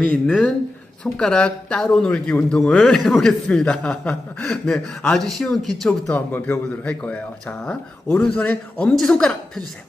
재미있는 손가락 따로 놀기 운동을 해보겠습니다. 네, 아주 쉬운 기초부터 한번 배워보도록 할 거예요. 자, 오른손에 엄지손가락 펴주세요.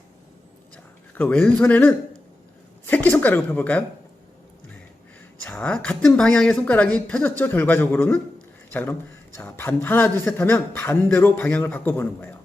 자, 그 왼손에는 새끼손가락을 펴볼까요? 네. 자, 같은 방향의 손가락이 펴졌죠, 결과적으로는? 자, 그럼, 자, 반, 하나, 둘, 셋 하면 반대로 방향을 바꿔보는 거예요.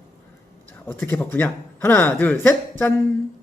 자, 어떻게 바꾸냐? 하나, 둘, 셋, 짠!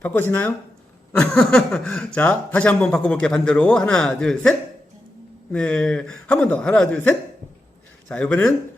바꿔지나요? 자, 다시 한번 바꿔볼게요. 반대로. 하나, 둘, 셋. 네. 한 번 더. 하나, 둘, 셋. 자, 이번에는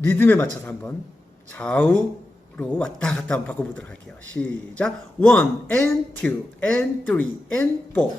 리듬에 맞춰서 한번 좌우로 왔다 갔다 한번 바꿔보도록 할게요. 시작. One and two and three and four.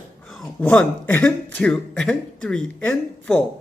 One and two and three and four.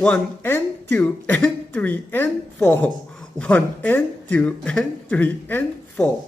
One and two and three and four. One and two and three and four.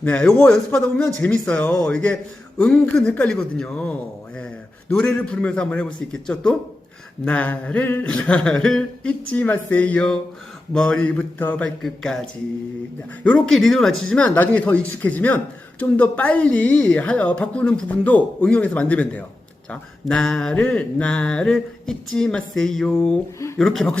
네, 요거 연습하다 보면 재밌어요. 이게 은근 헷갈리거든요. 예. 노래를 부르면서 한번 해볼 수 있겠죠, 또? 나를, 나를 잊지 마세요. 머리부터 발끝까지. 이렇게 리듬을 맞추지만 나중에 더 익숙해지면 좀 더 빨리 하- 어, 바꾸는 부분도 응용해서 만들면 돼요. 자, 나를, 나를 잊지 마세요. 이렇게 바꿀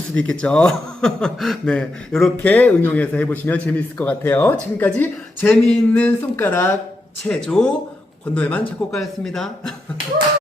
수도 있겠죠. 네, 이렇게 응용해서 해보시면 재미있을 것 같아요. 지금까지 재미있는 손가락 체조 권도혜만 작곡가였습니다.